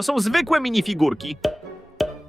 To są zwykłe minifigurki.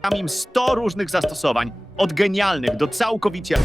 Mam im 100 różnych zastosowań, od genialnych do całkowicie...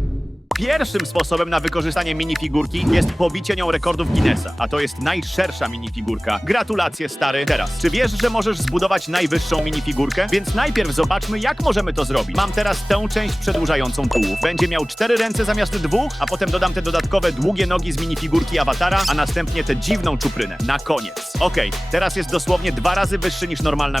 Pierwszym sposobem na wykorzystanie minifigurki jest pobicie nią rekordów Guinnessa, a to jest najszersza minifigurka. Gratulacje, stary. Teraz, czy wiesz, że możesz zbudować najwyższą minifigurkę? Więc najpierw zobaczmy, jak możemy to zrobić. Mam teraz tę część przedłużającą tułów. Będzie miał cztery ręce zamiast dwóch, a potem dodam te dodatkowe długie nogi z minifigurki awatara, a następnie tę dziwną czuprynę. Na koniec. Okej, teraz jest dosłownie dwa razy wyższy niż normalna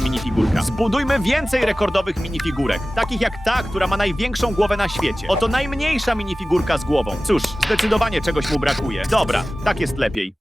minifigurka. Zbudujmy więcej rekordowych minifigurek, takich jak ta, która ma największą głowę na świecie. Oto najmniejsza minifigurka z głową. Cóż, zdecydowanie czegoś mu brakuje. Dobra, tak jest lepiej.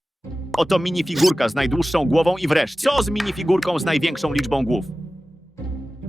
Oto minifigurka z najdłuższą głową i wreszcie, co z minifigurką z największą liczbą głów?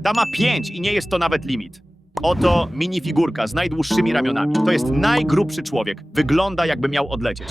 Ta ma pięć i nie jest to nawet limit. Oto minifigurka z najdłuższymi ramionami. To jest najgrubszy człowiek. Wygląda jakby miał odlecieć.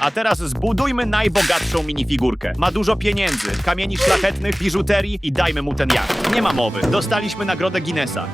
A teraz zbudujmy najbogatszą minifigurkę. Ma dużo pieniędzy, kamieni szlachetnych, biżuterii i dajmy mu ten jacht. Nie ma mowy. Dostaliśmy nagrodę Guinnessa.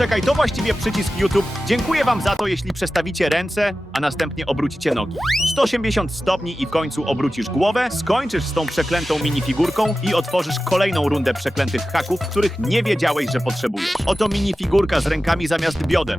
Czekaj, to właściwie przycisk YouTube. Dziękuję wam za to, jeśli przestawicie ręce, a następnie obrócicie nogi. 180 stopni i w końcu obrócisz głowę, skończysz z tą przeklętą minifigurką i otworzysz kolejną rundę przeklętych haków, których nie wiedziałeś, że potrzebujesz. Oto minifigurka z rękami zamiast bioder.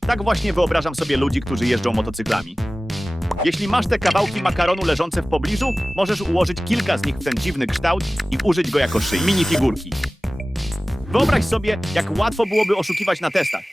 Tak właśnie wyobrażam sobie ludzi, którzy jeżdżą motocyklami. Jeśli masz te kawałki makaronu leżące w pobliżu, możesz ułożyć kilka z nich w ten dziwny kształt i użyć go jako szyi. Minifigurki. Wyobraź sobie, jak łatwo byłoby oszukiwać na testach.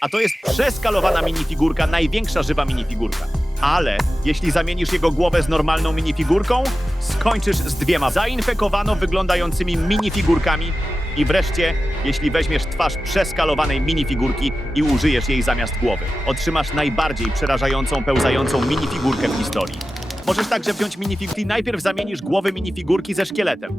A to jest przeskalowana minifigurka, największa żywa minifigurka. Ale jeśli zamienisz jego głowę z normalną minifigurką, skończysz z dwiema zainfekowano wyglądającymi minifigurkami. I wreszcie, jeśli weźmiesz twarz przeskalowanej minifigurki i użyjesz jej zamiast głowy, otrzymasz najbardziej przerażającą, pełzającą minifigurkę w historii. Możesz także wziąć minifigurki najpierw zamienisz głowy minifigurki ze szkieletem.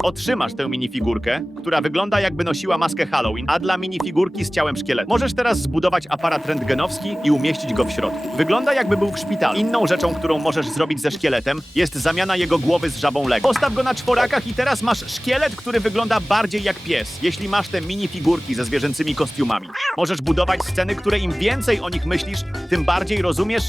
Otrzymasz tę minifigurkę, która wygląda jakby nosiła maskę Halloween, a dla minifigurki z ciałem szkieletu. Możesz teraz zbudować aparat rentgenowski i umieścić go w środku. Wygląda jakby był w szpitalu. Inną rzeczą, którą możesz zrobić ze szkieletem, jest zamiana jego głowy z żabą Lego. Postaw go na czworakach i teraz masz szkielet, który wygląda bardziej jak pies. Jeśli masz te minifigurki ze zwierzęcymi kostiumami, możesz budować sceny, które im więcej o nich myślisz, tym bardziej rozumiesz,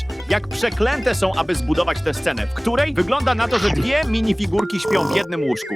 jak przeklęte są, aby zbudować tę scenę, w wygląda na to, że dwie minifigurki śpią w jednym łóżku.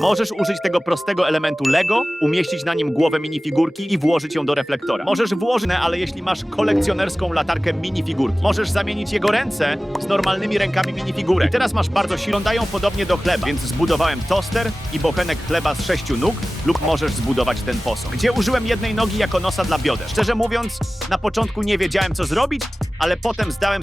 Możesz użyć tego prostego elementu Lego, umieścić na nim głowę minifigurki i włożyć ją do reflektora. Możesz włożyć, ale jeśli masz kolekcjonerską latarkę minifigurki, możesz zamienić jego ręce z normalnymi rękami minifigurek. I teraz masz bardzo silną, dają podobnie do chleba, więc zbudowałem toster i bochenek chleba z sześciu nóg lub możesz zbudować ten posąg, gdzie użyłem jednej nogi jako nosa dla bioder. Szczerze mówiąc, na początku nie wiedziałem co zrobić, ale potem zdałem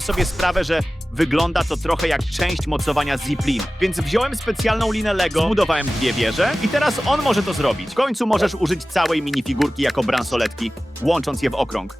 sobie sprawę, że wygląda to trochę jak część mocowania ziplin. Więc wziąłem specjalną linę Lego, zbudowałem dwie wieże i teraz on może to zrobić. W końcu możesz użyć całej minifigurki jako bransoletki, łącząc je w okrąg.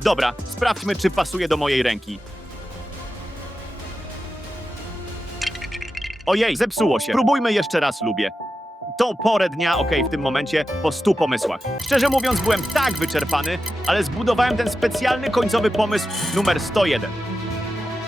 Dobra, sprawdźmy, czy pasuje do mojej ręki. Ojej, zepsuło się. Próbujmy jeszcze raz, lubię. Tą porę dnia, okej, w tym momencie, po stu pomysłach. Szczerze mówiąc, byłem tak wyczerpany, ale zbudowałem ten specjalny końcowy pomysł numer 101.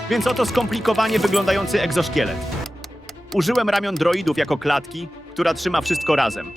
Więc oto skomplikowanie wyglądający egzoszkielet. Użyłem ramion droidów jako klatki, która trzyma wszystko razem.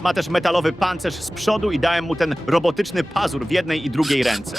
Ma też metalowy pancerz z przodu i dałem mu ten robotyczny pazur w jednej i drugiej ręce.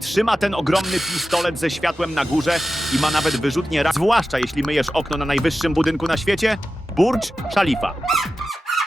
Trzyma ten ogromny pistolet ze światłem na górze i ma nawet wyrzutnię ra... Zwłaszcza jeśli myjesz okno na najwyższym budynku na świecie, Burj Khalifa.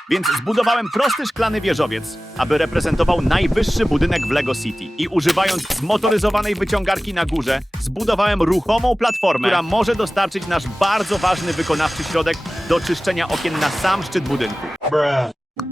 Więc zbudowałem prosty szklany wieżowiec, aby reprezentował najwyższy budynek w Lego City. I używając zmotoryzowanej wyciągarki na górze, zbudowałem ruchomą platformę, która może dostarczyć nasz bardzo ważny wykonawczy środek do czyszczenia okien na sam szczyt budynku.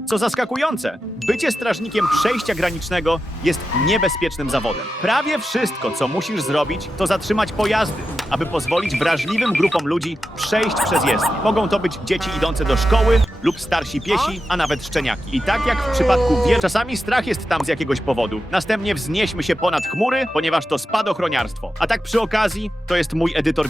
Co zaskakujące, bycie strażnikiem przejścia granicznego jest niebezpiecznym zawodem. Prawie wszystko, co musisz zrobić, to zatrzymać pojazdy, aby pozwolić wrażliwym grupom ludzi przejść przez jezdnię. Mogą to być dzieci idące do szkoły lub starsi piesi, a nawet szczeniaki. I tak jak w przypadku wielu, czasami strach jest tam z jakiegoś powodu. Następnie wznieśmy się ponad chmury, ponieważ to spadochroniarstwo. A tak przy okazji, to jest mój edytor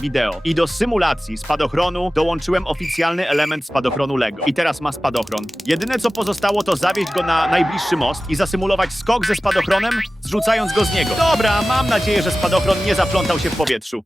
wideo. I do symulacji spadochronu dołączyłem oficjalny element spadochronu Lego. I teraz ma spadochron. Jedyne co pozostało to zawieźć go na najbliższy most i zasymulować skok ze spadochronem, zrzucając go z niego. Dobra, mam nadzieję, że spadochron nie zaplątał się w powietrzu.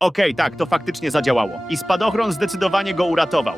Okej, tak, to faktycznie zadziałało. I spadochron zdecydowanie go uratował.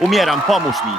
Umieram, pomóż mi.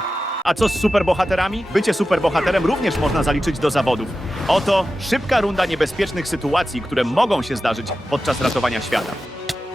A co z superbohaterami? Bycie superbohaterem również można zaliczyć do zawodów. Oto szybka runda niebezpiecznych sytuacji, które mogą się zdarzyć podczas ratowania świata.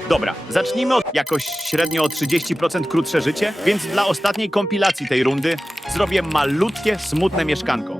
Dobra, zacznijmy od jakoś średnio o 30% krótsze życie, więc dla ostatniej kompilacji tej rundy zrobię malutkie, smutne mieszkanko,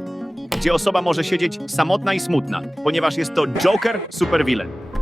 gdzie osoba może siedzieć samotna i smutna, ponieważ jest to Joker supervillain.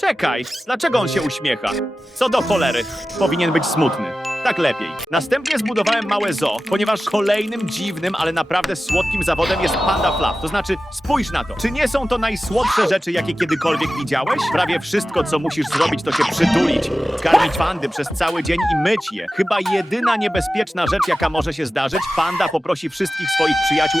Czekaj, dlaczego on się uśmiecha? Co do cholery, powinien być smutny. Tak lepiej. Następnie zbudowałem małe zoo, ponieważ kolejnym dziwnym, ale naprawdę słodkim zawodem jest Panda Fluff. To znaczy, spójrz na to. Czy nie są to najsłodsze rzeczy, jakie kiedykolwiek widziałeś? Prawie wszystko, co musisz zrobić, to się przytulić, karmić pandy przez cały dzień i myć je. Chyba jedyna niebezpieczna rzecz, jaka może się zdarzyć, panda poprosi wszystkich swoich przyjaciół,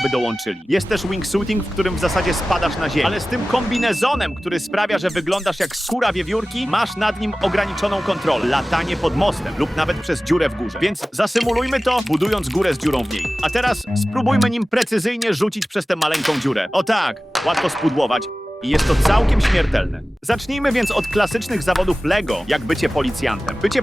aby dołączyli. Jest też wingsuiting, w którym w zasadzie spadasz na ziemię. Ale z tym kombinezonem, który sprawia, że wyglądasz jak skóra wiewiórki, masz nad nim ograniczoną kontrolę. Latanie pod mostem lub nawet przez dziurę w górze. Więc zasymulujmy to, budując górę z dziurą w niej. A teraz spróbujmy nim precyzyjnie rzucić przez tę maleńką dziurę. O tak, łatwo spudłować. I jest to całkiem śmiertelne. Zacznijmy więc od klasycznych zawodów Lego, jak bycie policjantem. Bycie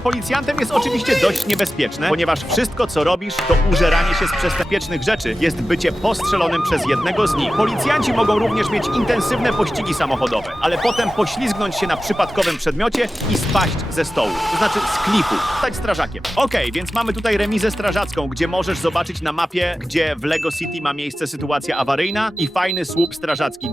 policjantem jest oczywiście dość niebezpieczne, ponieważ wszystko, co robisz, to użeranie się z przestępczych rzeczy. Jest bycie postrzelonym przez jednego z nich. Policjanci mogą również mieć intensywne pościgi samochodowe, ale potem poślizgnąć się na przypadkowym przedmiocie i spaść ze stołu. To znaczy z klifu. Stać strażakiem. Okej, więc mamy tutaj remizę strażacką, gdzie możesz zobaczyć na mapie, gdzie w Lego City ma miejsce sytuacja awaryjna i fajny słup strażacki,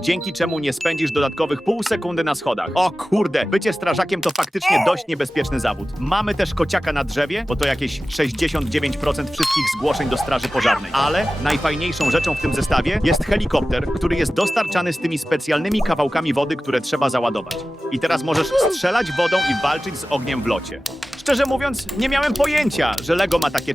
dzięki czemu nie spędzisz dodatkowych pół sekundy na schodach. O kurde, bycie strażakiem to faktycznie dość niebezpieczny zawód. Mamy też kociaka na drzewie, bo to jakieś 69% wszystkich zgłoszeń do straży pożarnej. Ale najfajniejszą rzeczą w tym zestawie jest helikopter, który jest dostarczany z tymi specjalnymi kawałkami wody, które trzeba załadować. I teraz możesz strzelać wodą i walczyć z ogniem w locie. Szczerze mówiąc, nie miałem pojęcia, że Lego ma takie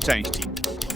części.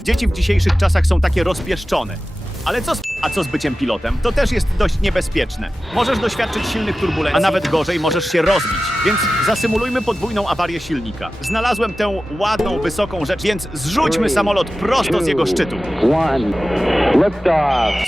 Dzieci w dzisiejszych czasach są takie rozpieszczone. Ale co z... A co z byciem pilotem? To też jest dość niebezpieczne. Możesz doświadczyć silnych turbulencji, a nawet gorzej możesz się rozbić. Więc zasymulujmy podwójną awarię silnika. Znalazłem tę ładną, wysoką rzecz, więc zrzućmy samolot prosto z jego szczytu.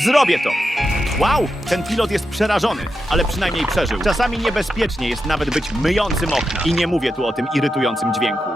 Zrobię to! Wow, ten pilot jest przerażony, ale przynajmniej przeżył. Czasami niebezpiecznie jest nawet być myjącym okna. I nie mówię tu o tym irytującym dźwięku.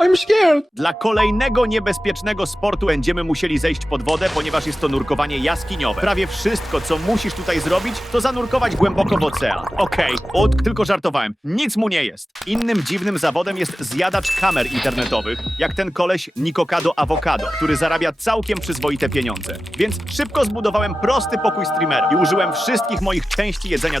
I'm scared. Dla kolejnego niebezpiecznego sportu będziemy musieli zejść pod wodę, ponieważ jest to nurkowanie jaskiniowe. Prawie wszystko, co musisz tutaj zrobić, to zanurkować głęboko w ocean. Okej, okay, tylko żartowałem. Nic mu nie jest. Innym dziwnym zawodem jest zjadacz kamer internetowych, jak ten koleś Nikokado Avocado, który zarabia całkiem przyzwoite pieniądze. Więc szybko zbudowałem prosty pokój streamera i użyłem wszystkich moich części jedzenia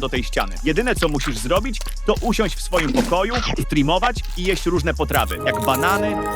do tej ściany. Jedyne, co musisz zrobić, to usiąść w swoim pokoju, streamować i jeść różne potrawy, jak banany,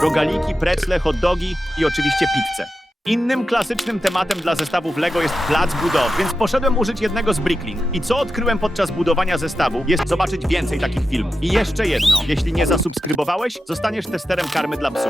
rogaliki, precle, hot dogi i oczywiście pizzę. Innym klasycznym tematem dla zestawów Lego jest plac budowy, więc poszedłem użyć jednego z Bricklink. I co odkryłem podczas budowania zestawu, jest zobaczyć więcej takich filmów. I jeszcze jedno, jeśli nie zasubskrybowałeś, zostaniesz testerem karmy dla psów.